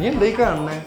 നീ എന്തായി കാണണേ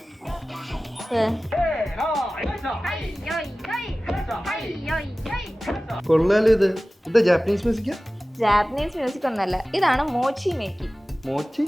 കൊള്ളാലോ ഇത്. ഇത് ജാപ്പനീസ് മ്യൂസിക്കാ ജാപ്പനീസ് മ്യൂസിക് ഒന്നല്ല. ഇതാണ് മോച്ചി മേക്കി മോച്ചി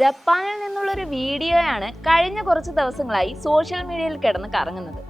ജപ്പാനിൽ നിന്നുള്ള ഒരു വീഡിയോയാണ് കഴിഞ്ഞ കുറച്ച് ദിവസങ്ങളായി സോഷ്യൽ മീഡിയയിൽ കിടന്ന് കറങ്ങുന്നത്.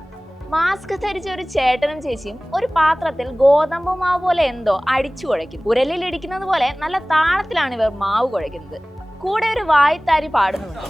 മാസ്ക് ധരിച്ച ഒരു ചേട്ടനും ചേച്ചിയും ഒരു പാത്രത്തിൽ ഗോതമ്പ് മാവ് പോലെ എന്തോ അടിച്ചു കുഴയ്ക്കും. ഉരലിൽ ഇടിക്കുന്നത് പോലെ നല്ല താളത്തിലാണ് ഇവർ മാവ് കുഴയ്ക്കുന്നത്. കൂടെ ഒരു വായ്ത്താരി പാടുന്നുണ്ട്.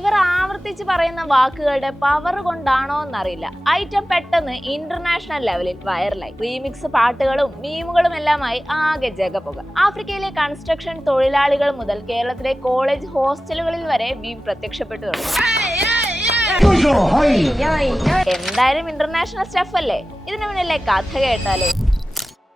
ഇവർ ആവർത്തിച്ച് പറയുന്ന വാക്കുകളുടെ പവർ കൊണ്ടാണോ എന്നറിയില്ല. ഐറ്റം പെട്ടെന്ന് ഇന്റർനാഷണൽ ലെവലിൽ വൈറലായി റീമിക്സ് പാട്ടുകളും മീമുകളും എല്ലാമായി ആകെ ജഗപുക. ആഫ്രിക്കയിലെ കൺസ്ട്രക്ഷൻ തൊഴിലാളികൾ മുതൽ കേരളത്തിലെ കോളേജ് ഹോസ്റ്റലുകളിൽ വരെ മീം പ്രത്യക്ഷപ്പെട്ടു തുടങ്ങി. എന്തായാലും ഇന്റർനാഷണൽ സ്റ്റഫ് അല്ലേ? ഇതിനു മുന്നിലെ കഥ കേട്ടാലോ.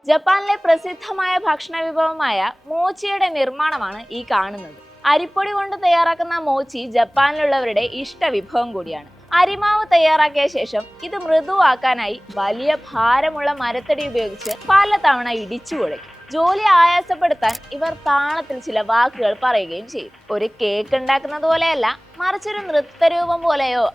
ജപ്പാനിലെ പ്രസിദ്ധമായ ഭക്ഷണ വിഭവമായ മോച്ചിയുടെ നിർമ്മാണമാണ് ഈ കാണുന്നത്. അരിപ്പൊടി കൊണ്ട് തയ്യാറാക്കുന്ന മോച്ചി ജപ്പാനിലുള്ളവരുടെ ഇഷ്ട വിഭവം കൂടിയാണ്. അരിമാവ് തയ്യാറാക്കിയ ശേഷം ഇത് മൃദുവാക്കാനായി വലിയ ഭാരമുള്ള മരത്തടി ഉപയോഗിച്ച് പല തവണ ഇടിച്ചു കുഴയ്ക്കും. ജോലി ആയാസപ്പെടുത്താൻ ഇവർ താളത്തിൽ ചില വാക്കുകൾ പറയുകയും ചെയ്യും. ഒരു കേക്ക് ഉണ്ടാക്കുന്നത് പോലെയല്ല മറിച്ചൊരു നൃത്തരൂപം പോലെയോ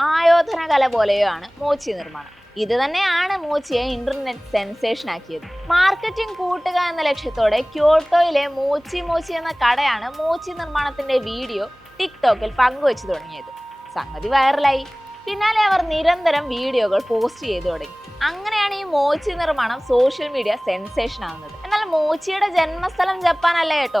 ആയോധന കല പോലെയോ ആണ് മോച്ചി നിർമ്മാണം. ഇത് തന്നെയാണ് മോച്ചിയെ ഇന്റർനെറ്റ് സെൻസേഷൻ ആക്കിയത്. മാർക്കറ്റിംഗ് കൂട്ടുക എന്ന ലക്ഷ്യത്തോടെ ക്യോട്ടോയിലെ മോച്ചി മോച്ചി എന്ന കടയാണ് മോച്ചി നിർമ്മാണത്തിന്റെ വീഡിയോ ടിക്ടോക്കിൽ പങ്കുവച്ചു തുടങ്ങിയത്. സംഗതി വൈറലായി. പിന്നാലെ അവർ നിരന്തരം വീഡിയോകൾ പോസ്റ്റ് ചെയ്തു തുടങ്ങി. അങ്ങനെയാണ് ഈ മോച്ചി നിർമ്മാണം സോഷ്യൽ മീഡിയ സെൻസേഷൻ ആവുന്നത്. എന്നാൽ മോച്ചിയുടെ ജന്മസ്ഥലം ജപ്പാൻ അല്ല കേട്ടോ.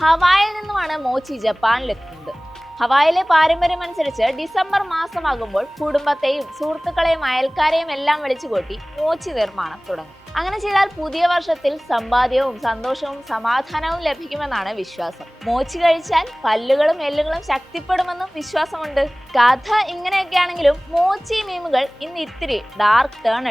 ഹവായിൽ നിന്നുമാണ് മോച്ചി ജപ്പാനിലെത്തുന്നത്. ഹവായിലെ പാരമ്പര്യം അനുസരിച്ച് ഡിസംബർ മാസമാകുമ്പോൾ കുടുംബത്തെയും സുഹൃത്തുക്കളെയും അയൽക്കാരെയും എല്ലാം വിളിച്ചുകൂട്ടി മോച്ചി നിർമ്മാണം തുടങ്ങും. അങ്ങനെ ചെയ്താൽ പുതിയ വർഷത്തിൽ സമ്പാദ്യവും സന്തോഷവും സമാധാനവും ലഭിക്കുമെന്നാണ് വിശ്വാസം. മോച്ചി കഴിച്ചാൽ പല്ലുകളും എല്ലുകളും ശക്തിപ്പെടുമെന്നും വിശ്വാസമുണ്ട്. കഥ ഇങ്ങനെയൊക്കെയാണെങ്കിലും മോച്ചി മീമുകൾ ഇന്ന് ഇത്തിരി ഡാർക്ക് ടേൺ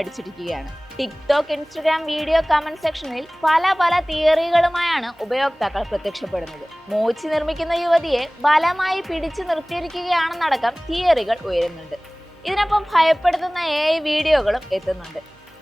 അടിച്ചിരിക്കുകയാണ്. ടിക്ടോക്ക് ഇൻസ്റ്റഗ്രാം വീഡിയോ കമന്റ് സെക്ഷനിൽ പല പല തിയറികളുമായാണ് ഉപയോക്താക്കൾ പ്രത്യക്ഷപ്പെടുന്നത്. മോച്ചി നിർമ്മിക്കുന്ന യുവതിയെ ബലമായി പിടിച്ചു നിർത്തിയിരിക്കുകയാണെന്നടക്കം തിയറികൾ ഉയരുന്നുണ്ട്. ഇതിനൊപ്പം ഭയപ്പെടുത്തുന്ന എ വീഡിയോകളും എത്തുന്നുണ്ട്.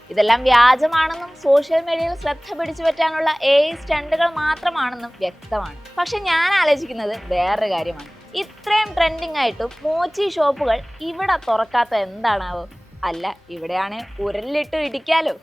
ഇതെല്ലാം വ്യാജമാണെന്നും സോഷ്യൽ മീഡിയയിൽ ശ്രദ്ധ പിടിച്ചു പറ്റാനുള്ള എ സ്റ്റണ്ടുകൾ മാത്രമാണെന്നും വ്യക്തമാണ്. പക്ഷെ ഞാൻ ആലോചിക്കുന്നത് വേറൊരു കാര്യമാണ്. ഇത്രയും ട്രെൻഡിങ് ആയിട്ടും മോച്ചി ഷോപ്പുകൾ ഇവിടെ തുറക്കാത്ത എന്താണാവോ? അല്ല ഇവിടെയാണ് ഉരലിലിട്ട് ഇടിക്കാലോ.